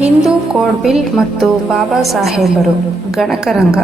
ಹಿಂದೂ ಕೋಡ್ಬಿಲ್ ಮತ್ತು ಬಾಬಾ ಸಾಹೇಬರು ಗಣಕರಂಗ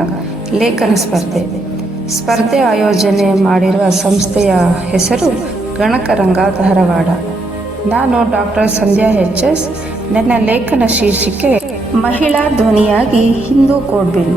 ಲೇಖನ ಸ್ಪರ್ಧೆ. ಸ್ಪರ್ಧೆ ಆಯೋಜನೆ ಮಾಡಿರುವ ಸಂಸ್ಥೆಯ ಹೆಸರು ಗಣಕರಂಗ ಧಾರವಾಡ. ನಾನು ಡಾಕ್ಟರ್ ಸಂಧ್ಯಾ ಎಚ್ ಎಸ್, ನನ್ನ ಲೇಖನ ಶೀರ್ಷಿಕೆ ಮಹಿಳಾ ಧ್ವನಿಯಾಗಿ ಹಿಂದೂ ಕೋಡ್ಬಿಲ್.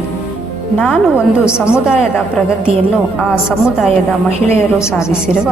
ನಾನು ಒಂದು ಸಮುದಾಯದ ಪ್ರಗತಿಯನ್ನು ಆ ಸಮುದಾಯದ ಮಹಿಳೆಯರು ಸಾಧಿಸಿರುವ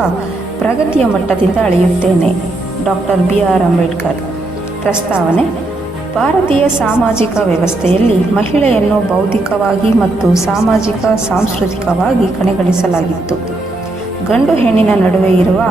ಪ್ರಗತಿಯ ಮಟ್ಟದಿಂದ ಅಳೆಯುತ್ತೇನೆ, ಡಾಕ್ಟರ್ ಬಿ ಆರ್ ಅಂಬೇಡ್ಕರ್. ಪ್ರಸ್ತಾವನೆ ಭಾರತೀಯ ಸಾಮಾಜಿಕ ವ್ಯವಸ್ಥೆಯಲ್ಲಿ ಮಹಿಳೆಯನ್ನು ಬೌದ್ಧಿಕವಾಗಿ ಮತ್ತು ಸಾಮಾಜಿಕ, ಸಾಂಸ್ಕೃತಿಕವಾಗಿ ಕಣೆಗಣಿಸಲಾಗಿತ್ತು ಗಂಡು ಹೆಣ್ಣಿನ ನಡುವೆ ಇರುವ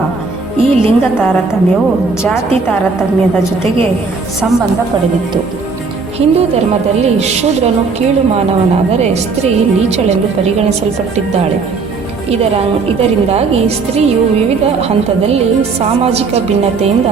ಈ ಲಿಂಗ ತಾರತಮ್ಯವು ಜಾತಿ ತಾರತಮ್ಯದ ಜೊತೆಗೆ ಸಂಬಂಧ ಪಡೆದಿತ್ತು. ಹಿಂದೂ ಧರ್ಮದಲ್ಲಿ ಶೂದ್ರನು ಕೀಳು ಮಾನವನಾದರೆ ಸ್ತ್ರೀ ನೀಚಳೆಂದು ಪರಿಗಣಿಸಲ್ಪಟ್ಟಿದ್ದಾಳೆ. ಇದರ, ಇದರಿಂದಾಗಿ ಸ್ತ್ರೀಯು ವಿವಿಧ ಹಂತದಲ್ಲಿ ಸಾಮಾಜಿಕ ಭಿನ್ನತೆಯಿಂದ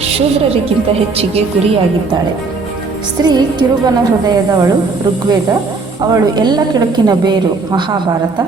ಶೂದ್ರರಿಗಿಂತ ಹೆಚ್ಚಿಗೆ ಗುರಿಯಾಗಿದ್ದಾಳೆ. ಸ್ತ್ರೀ ಕಿರುಬನ ಹೃದಯದವಳು ಋಗ್ವೇದ, ಅವಳು ಎಲ್ಲ ಕೆಳಕಿನ ಬೇರು ಮಹಾಭಾರತ,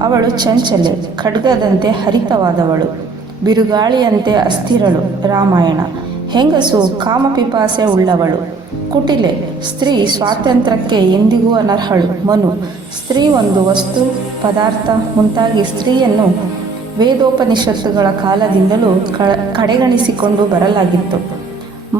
ಅವಳು ಚಂಚಲೆ, ಖಡ್ಗದಂತೆ ಹರಿತವಾದವಳು, ಬಿರುಗಾಳಿಯಂತೆ ಅಸ್ಥಿರಳು ರಾಮಾಯಣ, ಹೆಂಗಸು ಕಾಮಪಿಪಾಸೆ ಉಳ್ಳವಳು, ಕುಟಿಲೆ, ಸ್ತ್ರೀ ಸ್ವಾತಂತ್ರ್ಯಕ್ಕೆ ಎಂದಿಗೂ ಅನರ್ಹಳು, ಮನು, ಸ್ತ್ರೀ ಒಂದು ವಸ್ತು, ಪದಾರ್ಥ, ಮುಂತಾಗಿ ಸ್ತ್ರೀಯನ್ನು ವೇದೋಪನಿಷತ್ತುಗಳ ಕಾಲದಿಂದಲೂ ಕಡೆಗಣಿಸಿಕೊಂಡು ಬರಲಾಗಿತ್ತು.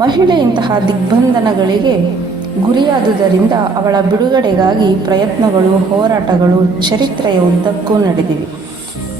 ಮಹಿಳೆ ಇಂತಹ ದಿಗ್ಬಂಧನಗಳಿಗೆ ಗುರಿಯಾದುದರಿಂದ ಅವಳ ಬಿಡುಗಡೆಗಾಗಿ ಪ್ರಯತ್ನಗಳು, ಹೋರಾಟಗಳು ಚರಿತ್ರೆಯ ಉದ್ದಕ್ಕೂ ನಡೆದಿವೆ.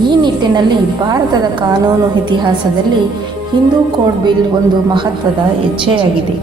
ಈ ನಿಟ್ಟಿನಲ್ಲಿ ಭಾರತದ ಕಾನೂನು ಇತಿಹಾಸದಲ್ಲಿ ಹಿಂದೂ ಕೋಡ್ ಬಿಲ್ ಒಂದು ಮಹತ್ವದ ಹೆಜ್ಜೆಯಾಗಿದೆ.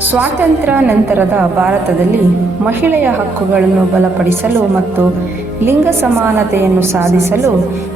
ಸ್ವಾತಂತ್ರ್ಯ ನಂತರದ ಭಾರತದಲ್ಲಿ ಮಹಿಳೆಯ ಹಕ್ಕುಗಳನ್ನು ಬಲಪಡಿಸಲು ಮತ್ತು ಲಿಂಗ ಸಮಾನತೆಯನ್ನು ಸಾಧಿಸಲು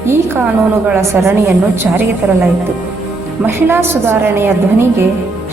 ಈ ಕಾನೂನುಗಳ ಸರಣಿಯನ್ನು ಜಾರಿಗೆ ತರಲಾಯಿತು. ಮಹಿಳಾ ಸುಧಾರಣೆಯ ಧ್ವನಿಗೆ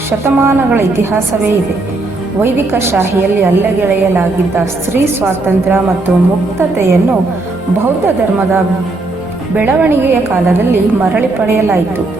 ಶತಮಾನಗಳ ಇತಿಹಾಸವೇ ಇದೆ. ವೈದಿಕ ಶಾಹಿಯಲ್ಲಿ ಅಲ್ಲಗೆಳೆಯಲಾಗಿದ್ದ ಸ್ತ್ರೀ ಸ್ವಾತಂತ್ರ್ಯ ಮತ್ತು ಮುಕ್ತತೆಯನ್ನು ಬೌದ್ಧ ಧರ್ಮದ ಬೆಳವಣಿಗೆಯ ಕಾಲದಲ್ಲಿ ಮರಳಿ ಪಡೆಯಲಾಯಿತು.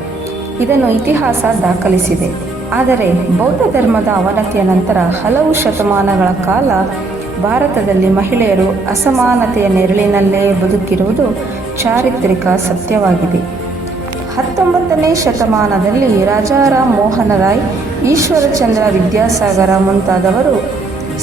ಇದನ್ನು ಇತಿಹಾಸ ದಾಖಲಿಸಿದೆ. ಆದರೆ ಬೌದ್ಧ ಧರ್ಮದ ಅವನತಿಯ ನಂತರ ಹಲವು ಶತಮಾನಗಳ ಕಾಲ ಭಾರತದಲ್ಲಿ ಮಹಿಳೆಯರು ಅಸಮಾನತೆಯ ನೆರಳಿನಲ್ಲೇ ಬದುಕಿರುವುದು ಚಾರಿತ್ರಿಕ ಸತ್ಯವಾಗಿದೆ. ಹತ್ತೊಂಬತ್ತನೇ ಶತಮಾನದಲ್ಲಿ ರಾಜಾರಾಮ್ ಮೋಹನ ರಾಯ್ ಈಶ್ವರಚಂದ್ರ ವಿದ್ಯಾಸಾಗರ ಮುಂತಾದವರು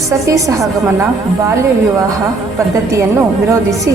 ಸತಿ ಸಹಗಮನ, ಬಾಲ್ಯ ವಿವಾಹ ಪದ್ಧತಿಯನ್ನು ವಿರೋಧಿಸಿ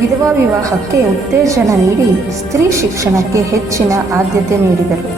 ವಿಧವಾ ವಿವಾಹಕ್ಕೆ ಉತ್ತೇಜನ ನೀಡಿ ಸ್ತ್ರೀ ಶಿಕ್ಷಣಕ್ಕೆ ಹೆಚ್ಚಿನ ಆದ್ಯತೆ ನೀಡಿದರು.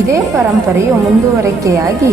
ಇದೇ ಪರಂಪರೆಯು ಮುಂದುವರಿಕೆಯಾಗಿ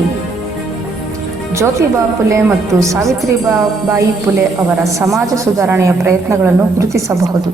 ಜ್ಯೋತಿಬಾ ಫುಲೆ ಮತ್ತು ಸಾವಿತ್ರಿಬಾ ಬಾಯಿ ಫುಲೆ ಅವರ ಸಮಾಜ ಸುಧಾರಣೆಯ ಪ್ರಯತ್ನಗಳನ್ನು ಗುರುತಿಸಬಹುದು.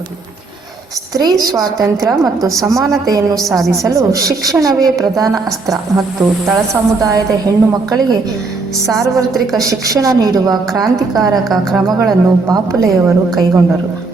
ಸ್ತ್ರೀ ಸ್ವಾತಂತ್ರ್ಯ ಮತ್ತು ಸಮಾನತೆಯನ್ನು ಸಾಧಿಸಲು ಶಿಕ್ಷಣವೇ ಪ್ರಧಾನ ಅಸ್ತ್ರ ಮತ್ತು ತಳ ಸಮುದಾಯದ ಹೆಣ್ಣು ಮಕ್ಕಳಿಗೆ ಸಾರ್ವತ್ರಿಕ ಶಿಕ್ಷಣ ನೀಡುವ ಕ್ರಾಂತಿಕಾರಕ ಕ್ರಮಗಳನ್ನು ಬಾಪುಲೆಯವರು ಕೈಗೊಂಡರು.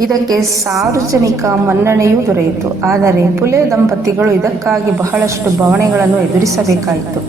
ಇದಕ್ಕೆ ಸಾರ್ವಜನಿಕ ಮನ್ನಣೆಯೂ ದೊರೆಯಿತು. ಆದರೆ ಪುಲೆ ದಂಪತಿಗಳು ಇದಕ್ಕಾಗಿ ಬಹಳಷ್ಟು ಬವಣೆಗಳನ್ನು ಎದುರಿಸಬೇಕಾಯಿತು.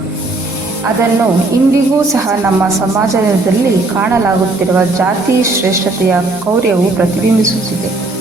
ಅದನ್ನು ಇಂದಿಗೂ ಸಹ ನಮ್ಮ ಸಮಾಜದಲ್ಲಿ ಕಾಣಲಾಗುತ್ತಿರುವ ಜಾತಿ ಶ್ರೇಷ್ಠತೆಯ ಕೌರ್ಯವು ಪ್ರತಿಬಿಂಬಿಸುತ್ತಿದೆ.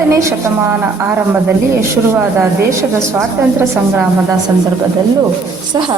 ಇಪ್ಪತ್ತನೇ ಶತಮಾನ ಆರಂಭದಲ್ಲಿ ಶುರುವಾದ ದೇಶದ ಸ್ವಾತಂತ್ರ್ಯ ಸಂಗ್ರಾಮದ ಸಂದರ್ಭದಲ್ಲೂ ಸಹ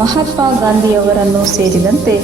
ಮಹಾತ್ಮ ಗಾಂಧಿಯವರನ್ನು ಸೇರಿದಂತೆ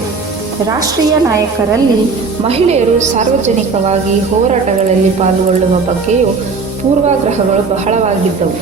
ರಾಷ್ಟ್ರೀಯ ನಾಯಕರಲ್ಲಿ ಮಹಿಳೆಯರು ಸಾರ್ವಜನಿಕವಾಗಿ ಹೋರಾಟಗಳಲ್ಲಿ ಪಾಲ್ಗೊಳ್ಳುವ ಬಗ್ಗೆಯೂ ಪೂರ್ವಾಗ್ರಹಗಳು ಬಹಳವಾಗಿದ್ದವು.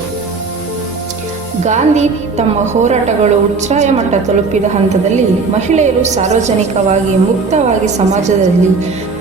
ಗಾಂಧಿ ತಮ್ಮ ಹೋರಾಟಗಳು ಉಚ್ಛ್ರಾಯ ಮಟ್ಟ ತಲುಪಿದ ಹಂತದಲ್ಲಿ ಮಹಿಳೆಯರು ಸಾರ್ವಜನಿಕವಾಗಿ ಮುಕ್ತವಾಗಿ ಸಮಾಜದಲ್ಲಿ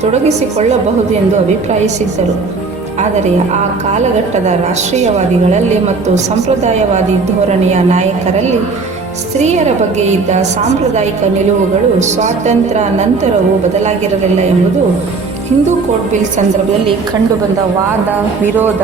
ತೊಡಗಿಸಿಕೊಳ್ಳಬಹುದು ಎಂದು ಅಭಿಪ್ರಾಯಿಸಿದ್ದರು. ಆದರೆ ಆ ಕಾಲಘಟ್ಟದ ರಾಷ್ಟ್ರೀಯವಾದಿಗಳಲ್ಲಿ ಮತ್ತು ಸಂಪ್ರದಾಯವಾದಿ ಧೋರಣೆಯ ನಾಯಕರಲ್ಲಿ ಸ್ತ್ರೀಯರ ಬಗ್ಗೆ ಇದ್ದ ಸಾಂಪ್ರದಾಯಿಕ ನಿಲುವುಗಳು ಸ್ವಾತಂತ್ರ್ಯ ನಂತರವೂ ಬದಲಾಗಿರಲಿಲ್ಲ ಎಂಬುದು ಹಿಂದೂ ಕೋರ್ಟ್ ಬಿಲ್ ಸಂದರ್ಭದಲ್ಲಿ ಕಂಡುಬಂದ ವಾದ, ವಿರೋಧ,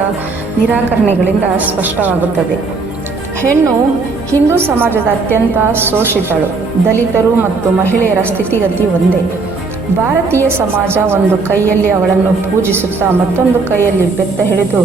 ನಿರಾಕರಣೆಗಳಿಂದ ಸ್ಪಷ್ಟವಾಗುತ್ತದೆ. ಹೆಣ್ಣು ಹಿಂದೂ ಸಮಾಜದ ಅತ್ಯಂತ ಶೋಷಿತಳು, ದಲಿತರು ಮತ್ತು ಮಹಿಳೆಯರ ಸ್ಥಿತಿಗತಿ ಒಂದೇ. ಭಾರತೀಯ ಸಮಾಜ ಒಂದು ಕೈಯಲ್ಲಿ ಅವಳನ್ನು ಪೂಜಿಸುತ್ತಾ ಮತ್ತೊಂದು ಕೈಯಲ್ಲಿ ಬೆತ್ತ ಹಿಡಿದು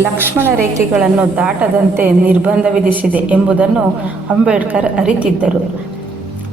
ಲಕ್ಷ್ಮಣ ರೇಖೆಗಳನ್ನು ದಾಟದಂತೆ ನಿರ್ಬಂಧ ವಿಧಿಸಿದೆ ಎಂಬುದನ್ನು ಅಂಬೇಡ್ಕರ್ ಅರಿತಿದ್ದರು.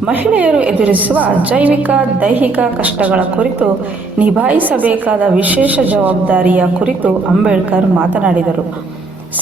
ಮಹಿಳೆಯರು ಎದುರಿಸುವ ಜೈವಿಕ, ದೈಹಿಕ ಕಷ್ಟಗಳ ಕುರಿತು ನಿಭಾಯಿಸಬೇಕಾದ ವಿಶೇಷ ಜವಾಬ್ದಾರಿಯ ಕುರಿತು ಅಂಬೇಡ್ಕರ್ ಮಾತನಾಡಿದರು.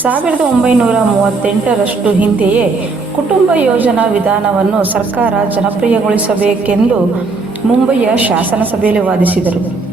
ಸಾವಿರದ ಒಂಬೈನೂರ ಮೂವತ್ತೆಂಟರಷ್ಟು ಹಿಂದೆಯೇ ಕುಟುಂಬ ಯೋಜನಾ ವಿಧಾನವನ್ನು ಸರ್ಕಾರ ಜನಪ್ರಿಯಗೊಳಿಸಬೇಕೆಂದು ಮುಂಬಯಿಯ ಶಾಸನಸಭೆಯಲ್ಲಿ ವಾದಿಸಿದರು.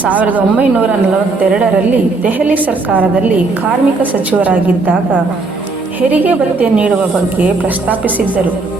ಸಾವಿರದ ಒಂಬೈನೂರ ನಲವತ್ತೆರಡರಲ್ಲಿ ದೆಹಲಿ ಸರ್ಕಾರದಲ್ಲಿ ಕಾರ್ಮಿಕ ಸಚಿವರಾಗಿದ್ದಾಗ ಹೆರಿಗೆ ಭತ್ಯೆ ನೀಡುವ ಬಗ್ಗೆ ಪ್ರಸ್ತಾಪಿಸಿದ್ದರು.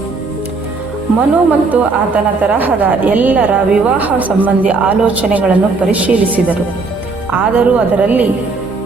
ಮನು ಮತ್ತು ಆತನ ತರಹದ ಎಲ್ಲರ ವಿವಾಹ ಸಂಬಂಧಿ ಆಲೋಚನೆಗಳನ್ನು ಪರಿಶೀಲಿಸಿದರು. ಆದರೂ ಅದರಲ್ಲಿ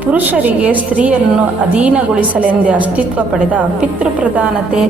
ಪುರುಷರಿಗೆ ಸ್ತ್ರೀಯನ್ನು ಅಧೀನಗೊಳಿಸಲೆಂದೇ ಅಸ್ತಿತ್ವ ಪಡೆದ ಪಿತೃಪ್ರಧಾನತೆ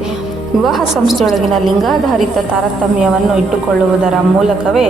ವಿವಾಹ ಸಂಸ್ಥೆಯೊಳಗಿನ ಲಿಂಗಾಧಾರಿತ ತಾರತಮ್ಯವನ್ನು ಇಟ್ಟುಕೊಳ್ಳುವುದರ ಮೂಲಕವೇ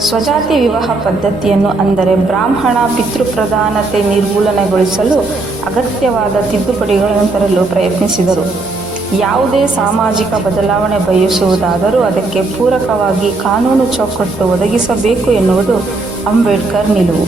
ಸ್ವಜಾತಿ ವಿವಾಹ ಪದ್ಧತಿಯನ್ನು ಅಂದರೆ ಬ್ರಾಹ್ಮಣ ಪಿತೃಪ್ರಧಾನತೆ ನಿರ್ಮೂಲನೆಗೊಳಿಸಲು ಅಗತ್ಯವಾದ ತಿದ್ದುಪಡಿಗಳನ್ನು ತರಲು ಪ್ರಯತ್ನಿಸಿದರು. ಯಾವುದೇ ಸಾಮಾಜಿಕ ಬದಲಾವಣೆ ಬಯಸುವುದಾದರೂ ಅದಕ್ಕೆ ಪೂರಕವಾಗಿ ಕಾನೂನು ಚೌಕಟ್ಟು ಒದಗಿಸಬೇಕು ಎನ್ನುವುದು ಅಂಬೇಡ್ಕರ್ ನಿಲುವು.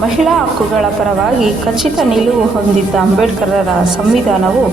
ಮಹಿಳಾ ಹಕ್ಕುಗಳ ಪರವಾಗಿ ಖಚಿತ ನಿಲುವು ಹೊಂದಿದ್ದ ಅಂಬೇಡ್ಕರರ ಸಂವಿಧಾನವು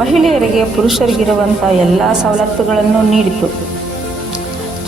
ಮಹಿಳೆಯರಿಗೆ ಪುರುಷರಿಗಿರುವಂಥ ಎಲ್ಲ ಸವಲತ್ತುಗಳನ್ನು ನೀಡಿತು.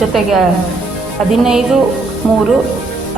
ಜೊತೆಗೆ ಹದಿನೈದು ಮೂರು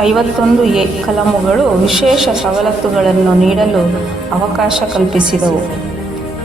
ಐವತ್ತೊಂದು ಎ ಕಲಮುಗಳು ವಿಶೇಷ ಸವಲತ್ತುಗಳನ್ನು ನೀಡಲು ಅವಕಾಶ ಕಲ್ಪಿಸಿದವು.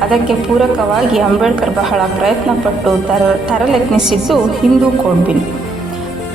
ಅದಕ್ಕೆ ಪೂರಕವಾಗಿ ಅಂಬೇಡ್ಕರ್ ಬಹಳ ಪ್ರಯತ್ನಪಟ್ಟು ತರ ತರಲೆತ್ನಿಸಿದ್ದು ಹಿಂದೂ ಕೋಡ್ಬಿನ್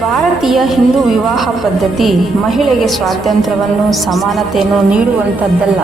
ಭಾರತೀಯ ಹಿಂದೂ ವಿವಾಹ ಪದ್ಧತಿ ಮಹಿಳೆಗೆ ಸ್ವಾತಂತ್ರ್ಯವನ್ನು ಸಮಾನತೆಯನ್ನು ನೀಡುವಂಥದ್ದಲ್ಲ.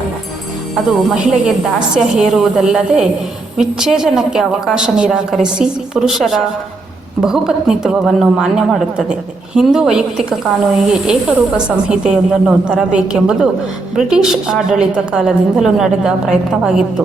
ಅದು ಮಹಿಳೆಗೆ ದಾಸ್ಯ ಹೇರುವುದಲ್ಲದೆ ವಿಚ್ಛೇದನಕ್ಕೆ ಅವಕಾಶ ನಿರಾಕರಿಸಿ ಪುರುಷರ ಬಹುಪತ್ನಿತ್ವವನ್ನು ಮಾನ್ಯ ಮಾಡುತ್ತದೆ. ಹಿಂದೂ ವೈಯಕ್ತಿಕ ಕಾನೂನಿಗೆ ಏಕರೂಪ ಸಂಹಿತೆಯೊಂದನ್ನು ತರಬೇಕೆಂಬುದು ಬ್ರಿಟಿಷ್ ಆಡಳಿತ ಕಾಲದಿಂದಲೂ ನಡೆದ ಪ್ರಯತ್ನವಾಗಿತ್ತು.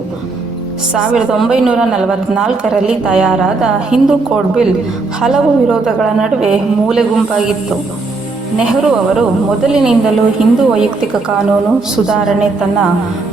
ಸಾವಿರದ ಒಂಬೈನೂರ ನಲವತ್ನಾಲ್ಕರಲ್ಲಿ ತಯಾರಾದ ಹಿಂದೂ ಕೋಡ್ ಬಿಲ್ ಹಲವು ವಿರೋಧಗಳ ನಡುವೆ ಮೂಲೆಗುಂಪಾಗಿತ್ತು ನೆಹರು ಅವರು ಮೊದಲಿನಿಂದಲೂ ಹಿಂದೂ ವೈಯಕ್ತಿಕ ಕಾನೂನು ಸುಧಾರಣೆ ತನ್ನ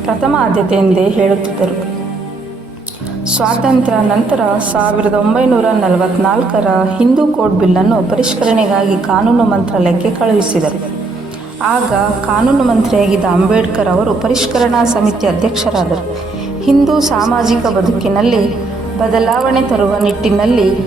ಪ್ರಥಮ ಆದ್ಯತೆ ಎಂದೇ ಹೇಳುತ್ತಿದ್ದರು. ಸ್ವಾತಂತ್ರ್ಯ ನಂತರ ಸಾವಿರದ ಒಂಬೈನೂರ ನಲವತ್ನಾಲ್ಕರ ಹಿಂದೂ ಕೋಡ್ ಬಿಲ್ಲನ್ನು ಪರಿಷ್ಕರಣೆಗಾಗಿ ಕಾನೂನು ಮಂತ್ರಾಲಯಕ್ಕೆ ಕಳುಹಿಸಿದರು. ಆಗ ಕಾನೂನು ಮಂತ್ರಿಯಾಗಿದ್ದ ಅಂಬೇಡ್ಕರ್ ಅವರು ಪರಿಷ್ಕರಣಾ ಸಮಿತಿ ಅಧ್ಯಕ್ಷರಾದರು. ಹಿಂದೂ ಸಾಮಾಜಿಕ ಬದುಕಿನಲ್ಲಿ ಬದಲಾವಣೆ ತರುವ ನಿಟ್ಟಿನಲ್ಲಿ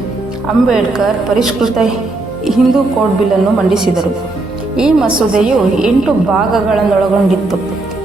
ಅಂಬೇಡ್ಕರ್ ಪರಿಷ್ಕೃತ ಹಿಂದೂ ಕೋಡ್ ಬಿಲ್ಲನ್ನು ಮಂಡಿಸಿದರು. ಈ ಮಸೂದೆಯು ಎಂಟು ಭಾಗಗಳನ್ನೊಳಗೊಂಡಿತ್ತು.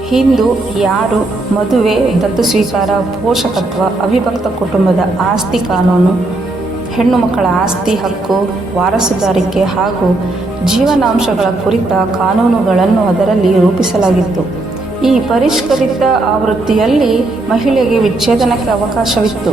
ಹಿಂದೂ, ಯಾರು, ಮದುವೆ, ದತ್ತು ಸ್ವೀಕಾರ, ಪೋಷಕತ್ವ, ಅವಿಭಕ್ತ ಕುಟುಂಬದ ಆಸ್ತಿ ಕಾನೂನು, ಹೆಣ್ಣು ಮಕ್ಕಳ ಆಸ್ತಿ ಹಕ್ಕು, ವಾರಸುದಾರಿಕೆ ಹಾಗೂ ಜೀವನಾಂಶಗಳ ಕುರಿತ ಕಾನೂನುಗಳನ್ನು ಅದರಲ್ಲಿ ರೂಪಿಸಲಾಗಿತ್ತು. ಈ ಪರಿಷ್ಕರಿತ ಆವೃತ್ತಿಯಲ್ಲಿ ಮಹಿಳೆಗೆ ವಿಚ್ಛೇದನಕ್ಕೆ ಅವಕಾಶವಿತ್ತು.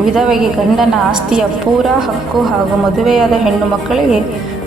ವಿಧವೆಗೆ ಗಂಡನ ಆಸ್ತಿಯ ಪೂರ ಹಕ್ಕು ಹಾಗೂ ಮದುವೆಯಾದ ಹೆಣ್ಣು ಮಕ್ಕಳಿಗೆ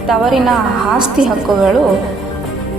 ತವರಿನ ಆಸ್ತಿ ಹಕ್ಕುಗಳು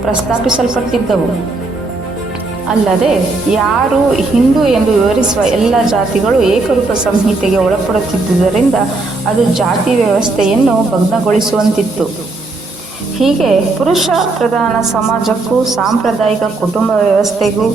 ಪ್ರಸ್ತಾಪಿಸಲ್ಪಟ್ಟಿದ್ದವು. ಅಲ್ಲದೆ, ಯಾರು ಹಿಂದೂ ಎಂದು ವಿವರಿಸುವ ಎಲ್ಲ ಜಾತಿಗಳು ಏಕರೂಪ ಸಂಹಿತೆಗೆ ಒಳಪಡುತ್ತಿದ್ದುದರಿಂದ ಅದು ಜಾತಿ ವ್ಯವಸ್ಥೆಯನ್ನು ಭಗ್ನಗೊಳಿಸುವಂತಿತ್ತು. ಹೀಗೆ ಪುರುಷ ಪ್ರಧಾನ ಸಮಾಜಕ್ಕೂ ಸಾಂಪ್ರದಾಯಿಕ ಕುಟುಂಬ ವ್ಯವಸ್ಥೆಗೂ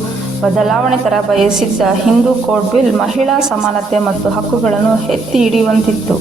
ಬದಲಾವಣೆ ತರ ಬಯಸಿದ್ದ ಹಿಂದೂ ಕೋಡ್ ಬಿಲ್ ಮಹಿಳಾ ಸಮಾನತೆ ಮತ್ತು ಹಕ್ಕುಗಳನ್ನು ಎತ್ತಿ ಹಿಡಿಯುವಂತಿತ್ತು.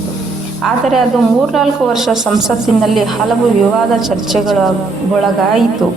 ಆದರೆ ಅದು ಮೂರ್ನಾಲ್ಕು ವರ್ಷ ಸಂಸತ್ತಿನಲ್ಲಿ ಹಲವು ವಿವಾದ ಚರ್ಚೆಗಳ ಒಳಗಾಯಿತು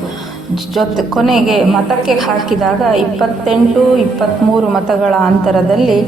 ಜೊತೆ, ಕೊನೆಗೆ ಮತಕ್ಕೆ ಹಾಕಿದಾಗ ಇಪ್ಪತ್ತೆಂಟು ಇಪ್ಪತ್ತ್ಮೂರು ಮತಗಳ ಅಂತರದಲ್ಲಿ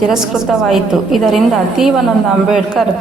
ತಿರಸ್ಕೃತವಾಯಿತು. ಇದರಿಂದ ತೀವನೊಂದ ಅಂಬೇಡ್ಕರ್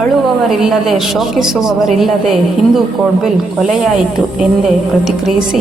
ಅಳುವವರಿಲ್ಲದೆ, ಶೋಕಿಸುವವರಿಲ್ಲದೆ ಹಿಂದೂ ಕೋಡ್ ಬಿಲ್ ಕೊಲೆಯಾಯಿತು ಎಂದೇ ಪ್ರತಿಕ್ರಿಯಿಸಿ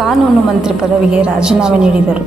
ಕಾನೂನು ಮಂತ್ರಿ ಪದವಿಗೆ ರಾಜೀನಾಮೆ ನೀಡಿದರು.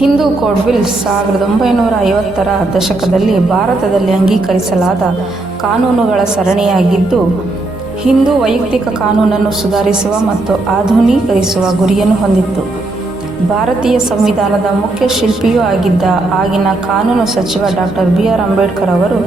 ಹಿಂದೂ ಕೋಡ್ ಬಿಲ್ ಸಾವಿರದ ಒಂಬೈನೂರ ಐವತ್ತರ ದಶಕದಲ್ಲಿ ಭಾರತದಲ್ಲಿ ಅಂಗೀಕರಿಸಲಾದ ಕಾನೂನುಗಳ ಸರಣಿಯಾಗಿದ್ದು, ಹಿಂದೂ ವೈಯಕ್ತಿಕ ಕಾನೂನನ್ನು ಸುಧಾರಿಸುವ ಮತ್ತು ಆಧುನೀಕರಿಸುವ ಗುರಿಯನ್ನು ಹೊಂದಿತ್ತು. ಭಾರತೀಯ ಸಂವಿಧಾನದ ಮುಖ್ಯ ಶಿಲ್ಪಿಯೂ ಆಗಿದ್ದ ಆಗಿನ ಕಾನೂನು ಸಚಿವ ಡಾಕ್ಟರ್ ಬಿ ಆರ್ ಅಂಬೇಡ್ಕರ್ ಅವರು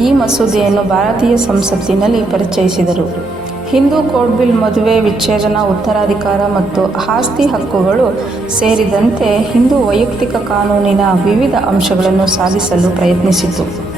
ಈ ಮಸೂದೆಯನ್ನು ಭಾರತೀಯ ಸಂಸತ್ತಿನಲ್ಲಿ ಪರಿಚಯಿಸಿದರು. ಹಿಂದೂ ಕೋಡ್ ಬಿಲ್ ಮದುವೆ, ವಿಚ್ಛೇದನ, ಉತ್ತರಾಧಿಕಾರ ಮತ್ತು ಆಸ್ತಿ ಹಕ್ಕುಗಳು ಸೇರಿದಂತೆ ಹಿಂದೂ ವೈಯಕ್ತಿಕ ಕಾನೂನಿನ ವಿವಿಧ ಅಂಶಗಳನ್ನು ಸಾಧಿಸಲು ಪ್ರಯತ್ನಿಸಿತು.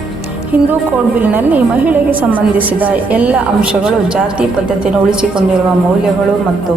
ಹಿಂದೂ ಕೋಡ್ ಬಿಲ್ನಲ್ಲಿ ಮಹಿಳೆಗೆ ಸಂಬಂಧಿಸಿದ ಎಲ್ಲ ಅಂಶಗಳು ಜಾತಿ ಪದ್ಧತಿಯನ್ನು ಉಳಿಸಿಕೊಂಡಿರುವ ಮೌಲ್ಯಗಳು ಮತ್ತು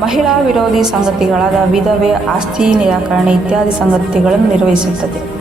ಮಹಿಳಾ ವಿರೋಧಿ ಸಂಗತಿಗಳಾದ ವಿಧವೆ, ಆಸ್ತಿ ನಿರಾಕರಣೆ ಇತ್ಯಾದಿ ಸಂಗತಿಗಳನ್ನು ನಿರ್ವಹಿಸುತ್ತದೆ.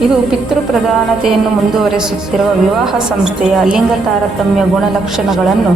ಇದು ಪಿತೃಪ್ರಧಾನತೆಯನ್ನು ಮುಂದುವರೆಸುತ್ತಿರುವ ವಿವಾಹ ಸಂಸ್ಥೆಯ ಲಿಂಗ ತಾರತಮ್ಯ ಗುಣಲಕ್ಷಣಗಳನ್ನು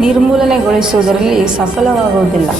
ನಿರ್ಮೂಲನೆಗೊಳಿಸುವುದರಲ್ಲಿ ಸಫಲವಾಗುವುದಿಲ್ಲ.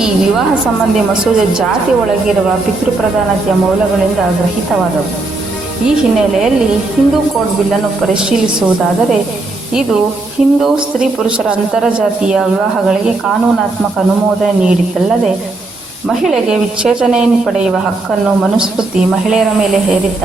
ಈ ವಿವಾಹ ಸಂಬಂಧಿ ಮಸೂದೆ ಜಾತಿ ಒಳಗಿರುವ ಪಿತೃಪ್ರಧಾನತೆಯ ಮೌಲ್ಯಗಳಿಂದ ಗ್ರಹಿತವಾದವು. ಈ ಹಿನ್ನೆಲೆಯಲ್ಲಿ ಹಿಂದೂ ಕೋಡ್ ಬಿಲ್ಲನ್ನು ಪರಿಶೀಲಿಸುವುದಾದರೆ ಇದು ಹಿಂದೂ ಸ್ತ್ರೀ ಪುರುಷರ ಅಂತರಜಾತೀಯ ವಿವಾಹಗಳಿಗೆ ಕಾನೂನಾತ್ಮಕ ಅನುಮೋದನೆ ನೀಡಿದ್ದಲ್ಲದೆ ಮಹಿಳೆಗೆ ವಿಚ್ಛೇದನೆಯನ್ನು ಪಡೆಯುವ ಹಕ್ಕನ್ನು ಮನುಸ್ಮೃತಿ ಮಹಿಳೆಯರ ಮೇಲೆ ಹೇರಿದ್ದ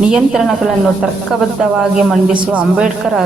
ನಿಯಂತ್ರಣಗಳನ್ನು ತರ್ಕಬದ್ಧವಾಗಿ ಮಂಡಿಸುವ ಅಂಬೇಡ್ಕರ್,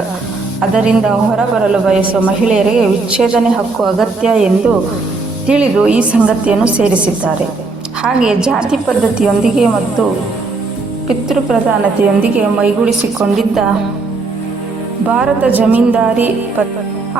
ಅದರಿಂದ ಹೊರಬರಲು ಬಯಸುವ ಮಹಿಳೆಯರಿಗೆ ವಿಚ್ಛೇದನೆ ಹಕ್ಕು ಅಗತ್ಯ ಎಂದು ತಿಳಿದು ಈ ಸಂಗತಿಯನ್ನು ಸೇರಿಸಿದ್ದಾರೆ. ಹಾಗೆ ಜಾತಿ ಪದ್ಧತಿಯೊಂದಿಗೆ ಮತ್ತು ಪಿತೃಪ್ರಧಾನತೆಯೊಂದಿಗೆ ಮೈಗೂಡಿಸಿಕೊಂಡಿದ್ದ ಭಾರತ ಜಮೀನ್ದಾರಿ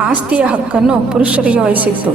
ಆಸ್ತಿಯ ಹಕ್ಕನ್ನು ಪುರುಷರಿಗೆ ವಹಿಸಿತ್ತು.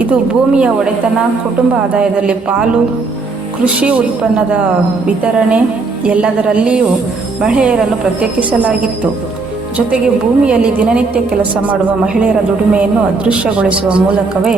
ಇದು ಭೂಮಿಯ ಒಡೆತನ, ಕುಟುಂಬ ಆದಾಯದಲ್ಲಿ ಪಾಲು, ಕೃಷಿ ಉತ್ಪನ್ನದ ವಿತರಣೆ ಎಲ್ಲದರಲ್ಲಿಯೂ ಮಹಿಳೆಯರನ್ನು ಪ್ರತ್ಯೇಕಿಸಲಾಗಿತ್ತು. ಜೊತೆಗೆ ಭೂಮಿಯಲ್ಲಿ ದಿನನಿತ್ಯ ಕೆಲಸ ಮಾಡುವ ಮಹಿಳೆಯರ ದುಡಿಮೆಯನ್ನು ಅದೃಶ್ಯಗೊಳಿಸುವ ಮೂಲಕವೇ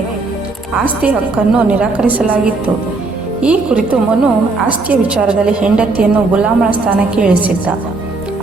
ಆಸ್ತಿ ಹಕ್ಕನ್ನು ನಿರಾಕರಿಸಲಾಗಿತ್ತು. ಈ ಕುರಿತು ಮನು ಆಸ್ತಿಯ ವಿಚಾರದಲ್ಲಿ ಹೆಂಡತಿಯನ್ನು ಗುಲಾಮಳ ಸ್ಥಾನಕ್ಕೆ ಇಳಿಸಿದ್ದ.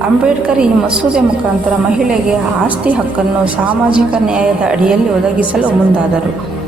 ಅಂಬೇಡ್ಕರ್ ಈ ಮಸೂದೆ ಮುಖಾಂತರ ಮಹಿಳೆಗೆ ಆಸ್ತಿ ಹಕ್ಕನ್ನು ಸಾಮಾಜಿಕ ನ್ಯಾಯದ ಅಡಿಯಲ್ಲಿ ಒದಗಿಸಲು ಮುಂದಾದರು.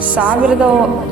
ಸಾವಿರದ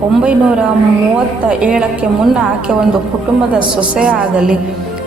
ಒಂಬೈನೂರ ಮೂವತ್ತ ಏಳಕ್ಕೆ ಮುನ್ನ ಆಕೆ ಒಂದು ಕುಟುಂಬದ ಸೊಸೆಯಾಗಲಿ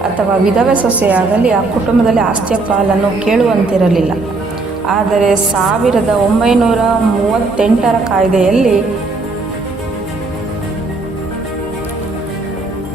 ಅಥವಾ ವಿಧವೆ ಸೊಸೆಯಾಗಲಿ ಆ ಕುಟುಂಬದಲ್ಲಿ ಆಸ್ತಿಯ ಪಾಲನ್ನು ಕೇಳುವಂತಿರಲಿಲ್ಲ. ಆದರೆ ಸಾವಿರದ ಒಂಬೈನೂರ ಮೂವತ್ತೆಂಟರ ಕಾಯ್ದೆಯಲ್ಲಿ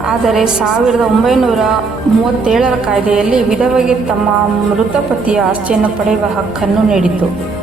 ಆದರೆ ಸಾವಿರದ ಒಂಬೈನೂರ ಮೂವತ್ತೇಳರ ಕಾಯ್ದೆಯಲ್ಲಿ ವಿಧವೆಗೆ ತಮ್ಮ ಮೃತಪತಿಯ ಆಸ್ತಿಯನ್ನು ಪಡೆಯುವ ಹಕ್ಕನ್ನು ನೀಡಿತು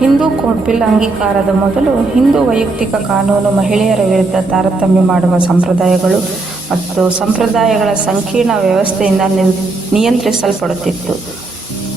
ಹಿಂದೂ ಕೋಡ್ ಬಿಲ್ ಅಂಗೀಕಾರದ ಮೊದಲು ಹಿಂದೂ ವೈಯಕ್ತಿಕ ಕಾನೂನು ಮಹಿಳೆಯರ ವಿರುದ್ಧ ತಾರತಮ್ಯ ಮಾಡುವ ಸಂಪ್ರದಾಯಗಳು ಮತ್ತು ಸಂಪ್ರದಾಯಗಳ ಸಂಕೀರ್ಣ ವ್ಯವಸ್ಥೆಯಿಂದ ನಿಯಂತ್ರಿಸಲ್ಪಡುತ್ತಿತ್ತು.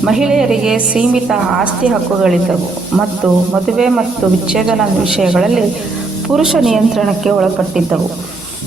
ಮಹಿಳೆಯರಿಗೆ ಸೀಮಿತ ಆಸ್ತಿ ಹಕ್ಕುಗಳಿದ್ದವು ಮತ್ತು ಮದುವೆ ಮತ್ತು ವಿಚ್ಛೇದನ ವಿಷಯಗಳಲ್ಲಿ ಪುರುಷ ನಿಯಂತ್ರಣಕ್ಕೆ ಒಳಪಟ್ಟಿದ್ದವು.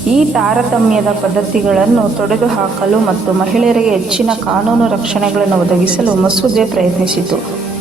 ಈ ತಾರತಮ್ಯದ ಪದ್ಧತಿಗಳನ್ನು ತೊಡೆದುಹಾಕಲು ಮತ್ತು ಮಹಿಳೆಯರಿಗೆ ಹೆಚ್ಚಿನ ಕಾನೂನು ರಕ್ಷಣೆಗಳನ್ನು ಒದಗಿಸಲು ಮಸೂದೆ ಪ್ರಯತ್ನಿಸಿತು.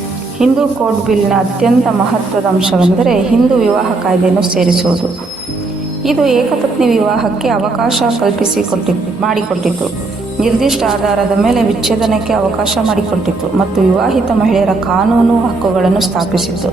ಹಿಂದೂ ಕೋಡ್ ಬಿಲ್ನ ಅತ್ಯಂತ ಮಹತ್ವದ ಅಂಶವೆಂದರೆ ಹಿಂದೂ ವಿವಾಹ ಕಾಯ್ದೆಯನ್ನು ಸೇರಿಸುವುದು. ಇದು ಏಕಪತ್ನಿ ವಿವಾಹಕ್ಕೆ ಅವಕಾಶ ಕಲ್ಪಿಸಿಕೊಟ್ಟಿ, ಮಾಡಿಕೊಟ್ಟಿತು. ನಿರ್ದಿಷ್ಟ ಆಧಾರದ ಮೇಲೆ ವಿಚ್ಛೇದನಕ್ಕೆ ಅವಕಾಶ ಮಾಡಿಕೊಟ್ಟಿತು ಮತ್ತು ವಿವಾಹಿತ ಮಹಿಳೆಯರ ಕಾನೂನು ಹಕ್ಕುಗಳನ್ನು ಸ್ಥಾಪಿಸಿತು.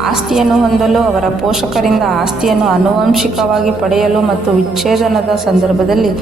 ಆಸ್ತಿಯನ್ನು ಹೊಂದಲು ಅವರ ಪೋಷಕರಿಂದ ಆಸ್ತಿಯನ್ನು ಆನುವಂಶಿಕವಾಗಿ ಪಡೆಯಲು ಮತ್ತು ವಿಚ್ಛೇದನದ ಸಂದರ್ಭದಲ್ಲಿ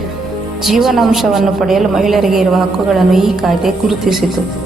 ಜೀವನಾಂಶವನ್ನು ಪಡೆಯಲು ಮಹಿಳೆಯರಿಗೆ ಇರುವ ಹಕ್ಕುಗಳನ್ನು ಈ ಕಾಯ್ದೆ ಗುರುತಿಸಿತು.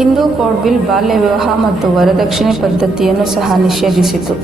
ಹಿಂದೂ ಕೋಡ್ ಬಿಲ್ ಬಾಲ್ಯ ವಿವಾಹ ಮತ್ತು ವರದಕ್ಷಿಣೆ ಪದ್ಧತಿಯನ್ನು ಸಹ ನಿಷೇಧಿಸಿತು.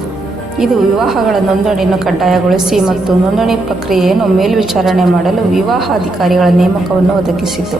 ಇದು ವಿವಾಹಗಳ ನೋಂದಣಿಯನ್ನು ಕಡ್ಡಾಯಗೊಳಿಸಿ ಮತ್ತು ನೋಂದಣಿ ಪ್ರಕ್ರಿಯೆಯನ್ನು ಮೇಲ್ವಿಚಾರಣೆ ಮಾಡಲು ವಿವಾಹ ಅಧಿಕಾರಿಗಳ ನೇಮಕವನ್ನು ಒದಗಿಸಿತು.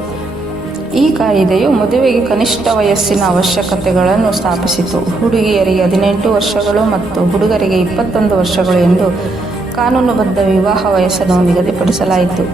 ಈ ಕಾಯಿದೆಯು ಮದುವೆಗೆ ಕನಿಷ್ಠ ವಯಸ್ಸಿನ ಅವಶ್ಯಕತೆಗಳನ್ನು ಸ್ಥಾಪಿಸಿತು. ಹುಡುಗಿಯರಿಗೆ ಹದಿನೆಂಟು ವರ್ಷಗಳು ಮತ್ತು ಹುಡುಗರಿಗೆ ಇಪ್ಪತ್ತೊಂದು ವರ್ಷಗಳು ಎಂದು ಕಾನೂನುಬದ್ಧ ವಿವಾಹ ವಯಸ್ಸನ್ನು ನಿಗದಿಪಡಿಸಲಾಯಿತು.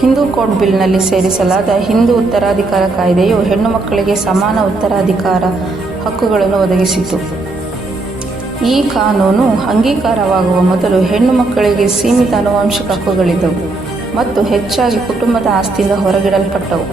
ಹಿಂದೂ ಕೋಡ್ ಬಿಲ್ನಲ್ಲಿ ಸೇರಿಸಲಾದ ಹಿಂದೂ ಉತ್ತರಾಧಿಕಾರ ಕಾಯ್ದೆಯು ಹೆಣ್ಣು ಮಕ್ಕಳಿಗೆ ಸಮಾನ ಉತ್ತರಾಧಿಕಾರ ಹಕ್ಕುಗಳನ್ನು ಒದಗಿಸಿತು. ಈ ಕಾನೂನು ಅಂಗೀಕಾರವಾಗುವ ಮೊದಲು ಹೆಣ್ಣು ಮಕ್ಕಳಿಗೆ ಸೀಮಿತ ಆನುವಂಶಿಕ ಹಕ್ಕುಗಳಿದ್ದವು ಮತ್ತು ಹೆಚ್ಚಾಗಿ ಕುಟುಂಬದ ಆಸ್ತಿಯಿಂದ ಹೊರಗಿಡಲ್ಪಟ್ಟವು.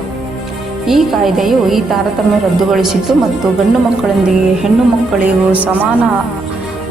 ಈ ಕಾಯ್ದೆಯು ಈ ತಾರತಮ್ಯ ರದ್ದುಗೊಳಿಸಿತು ಮತ್ತು ಗಂಡು ಮಕ್ಕಳೊಂದಿಗೆ ಹೆಣ್ಣು ಮಕ್ಕಳಿಗೂ ಸಮಾನ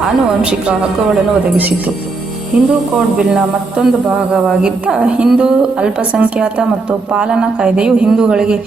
ಆನುವಂಶಿಕ ಹಕ್ಕುಗಳನ್ನು ಒದಗಿಸಿತು. ಹಿಂದೂ ಕೋಡ್ ಬಿಲ್ನ ಮತ್ತೊಂದು ಭಾಗವಾಗಿದ್ದ ಹಿಂದೂ ಅಲ್ಪಸಂಖ್ಯಾತ ಮತ್ತು ಪಾಲನಾ ಕಾಯ್ದೆಯು ಹಿಂದೂಗಳಿಗೆ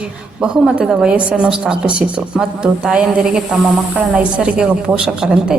ಬಹುಮತದ ವಯಸ್ಸನ್ನು ಸ್ಥಾಪಿಸಿತು ಮತ್ತು ತಾಯಂದಿರಿಗೆ ತಮ್ಮ ಮಕ್ಕಳ ನೈಸರ್ಗಿಕ ಪೋಷಕರಂತೆ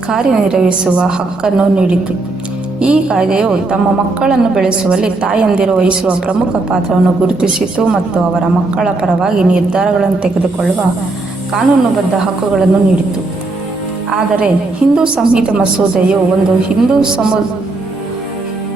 ಕಾರ್ಯನಿರ್ವಹಿಸುವ ಹಕ್ಕನ್ನು ನೀಡಿತು. ಈ ಕಾಯ್ದೆಯು ತಮ್ಮ ಮಕ್ಕಳನ್ನು ಬೆಳೆಸುವಲ್ಲಿ ತಾಯಂದಿರು ವಹಿಸುವ ಪ್ರಮುಖ ಪಾತ್ರವನ್ನು ಗುರುತಿಸಿತು ಮತ್ತು ಅವರ ಮಕ್ಕಳ ಪರವಾಗಿ ನಿರ್ಧಾರಗಳನ್ನು ತೆಗೆದುಕೊಳ್ಳುವ ಕಾನೂನುಬದ್ಧ ಹಕ್ಕುಗಳನ್ನು ನೀಡಿತು. ಆದರೆ ಹಿಂದೂ ಸಂಹಿತೆ ಮಸೂದೆಯು ಒಂದು ಹಿಂದೂ ಸಮು,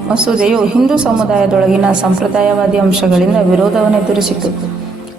ಮಸೂದೆಯು ಹಿಂದೂ ಸಮುದಾಯದೊಳಗಿನ ಸಂಪ್ರದಾಯವಾದಿ ಅಂಶಗಳಿಂದ ವಿರೋಧವನ್ನು ಎದುರಿಸಿತು.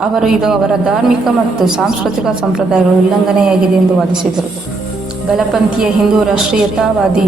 ಅವರು ಇದು ಅವರ ಧಾರ್ಮಿಕ ಮತ್ತು ಸಾಂಸ್ಕೃತಿಕ ಸಂಪ್ರದಾಯಗಳ ಉಲ್ಲಂಘನೆಯಾಗಿದೆ ಎಂದು ವಾದಿಸಿದರು. ಗಲಪಂಥೀಯ ಹಿಂದೂ ರಾಷ್ಟ್ರೀಯತಾವಾದಿ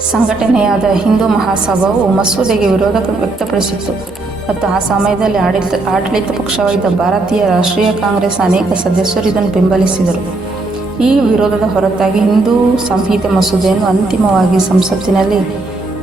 ಸಂಘಟನೆಯಾದ ಹಿಂದೂ ಮಹಾಸಭಾವು ಮಸೂದೆಗೆ ವಿರೋಧ ವ್ಯಕ್ತಪಡಿಸಿತ್ತು ಮತ್ತು ಆ ಸಮಯದಲ್ಲಿ ಆಡಳಿತ ಆಡಳಿತ ಪಕ್ಷವಾಗಿದ್ದ ಭಾರತೀಯ ರಾಷ್ಟ್ರೀಯ ಕಾಂಗ್ರೆಸ್ ಅನೇಕ ಸದಸ್ಯರು ಇದನ್ನು ಬೆಂಬಲಿಸಿದರು. ಈ ವಿರೋಧದ ಹೊರತಾಗಿ ಹಿಂದೂ ಸಂಹಿತೆ ಮಸೂದೆಯನ್ನು ಅಂತಿಮವಾಗಿ ಸಂಸತ್ತಿನಲ್ಲಿ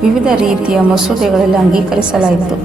ವಿವಿಧ ರೀತಿಯ ಮಸೂದೆಗಳಲ್ಲಿ ಅಂಗೀಕರಿಸಲಾಯಿತು.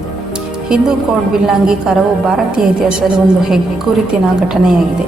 ಹಿಂದೂ ಕೋಡ್ ಬಿಲ್ನ ಅಂಗೀಕಾರವು ಭಾರತೀಯ ಇತಿಹಾಸದಲ್ಲಿ ಒಂದು ಹೆಗ್ಗುರುತಿನ ಘಟನೆಯಾಗಿದೆ.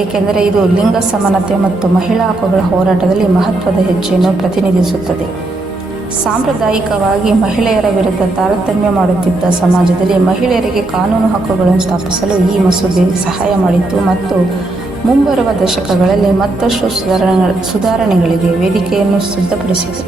ಏಕೆಂದರೆ ಇದು ಲಿಂಗ ಸಮಾನತೆ ಮತ್ತು ಮಹಿಳಾ ಹಕ್ಕುಗಳ ಹೋರಾಟದಲ್ಲಿ ಮಹತ್ವದ ಹೆಜ್ಜೆಯನ್ನು ಪ್ರತಿನಿಧಿಸುತ್ತದೆ. ಸಾಂಪ್ರದಾಯಿಕವಾಗಿ ಮಹಿಳೆಯರ ವಿರುದ್ಧ ತಾರತಮ್ಯ ಮಾಡುತ್ತಿದ್ದ ಸಮಾಜದಲ್ಲಿ ಮಹಿಳೆಯರಿಗೆ ಕಾನೂನು ಹಕ್ಕುಗಳನ್ನು ಸ್ಥಾಪಿಸಲು ಈ ಮಸೂದೆ ಸಹಾಯ ಮಾಡಿತು ಮತ್ತು ಮುಂಬರುವ ದಶಕಗಳಲ್ಲಿ ಮತ್ತಷ್ಟು ಸುಧಾರಣೆ ಸುಧಾರಣೆಗಳಿಗೆ ವೇದಿಕೆಯನ್ನು ಸಿದ್ಧಪಡಿಸಿದೆ.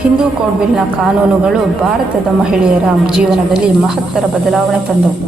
ಹಿಂದೂ ಕೋಡ್ ಬಿಲ್ನ ಕಾನೂನುಗಳು ಭಾರತದ ಮಹಿಳೆಯರ ಜೀವನದಲ್ಲಿ ಮಹತ್ತರ ಬದಲಾವಣೆ ತಂದವು.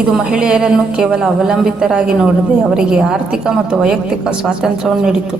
ಇದು ಮಹಿಳೆಯರನ್ನು ಕೇವಲ ಅವಲಂಬಿತರಾಗಿ ನೋಡದೆ ಅವರಿಗೆ ಆರ್ಥಿಕ ಮತ್ತು ವೈಯಕ್ತಿಕ ಸ್ವಾತಂತ್ರ್ಯವನ್ನು ನೀಡಿತು.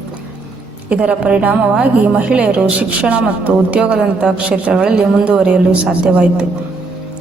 ಇದರ ಪರಿಣಾಮವಾಗಿ ಮಹಿಳೆಯರು ಶಿಕ್ಷಣ ಮತ್ತು ಉದ್ಯೋಗದಂತಹ ಕ್ಷೇತ್ರಗಳಲ್ಲಿ ಮುಂದುವರಿಯಲು ಸಾಧ್ಯವಾಯಿತು.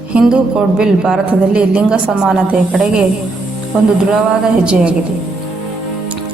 ಹಿಂದೂ ಕೋಡ್ ಬಿಲ್ ಭಾರತದಲ್ಲಿ ಲಿಂಗ ಸಮಾನತೆಯ ಕಡೆಗೆ ಒಂದು ದೃಢವಾದ ಹೆಜ್ಜೆಯಾಗಿದೆ.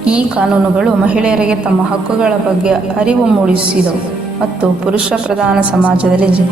ಈ ಕಾನೂನುಗಳು ಮಹಿಳೆಯರಿಗೆ ತಮ್ಮ ಹಕ್ಕುಗಳ ಬಗ್ಗೆ ಅರಿವು ಮೂಡಿಸಿದವು ಮತ್ತು ಪುರುಷ ಪ್ರಧಾನ ಸಮಾಜದಲ್ಲಿ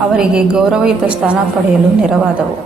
ಅವರಿಗೆ ಗೌರವಯುತ ಸ್ಥಾನ ಪಡೆಯಲು ನೆರವಾದವು.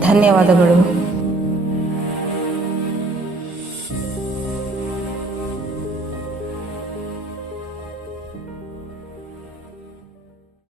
ಧನ್ಯವಾದಗಳು.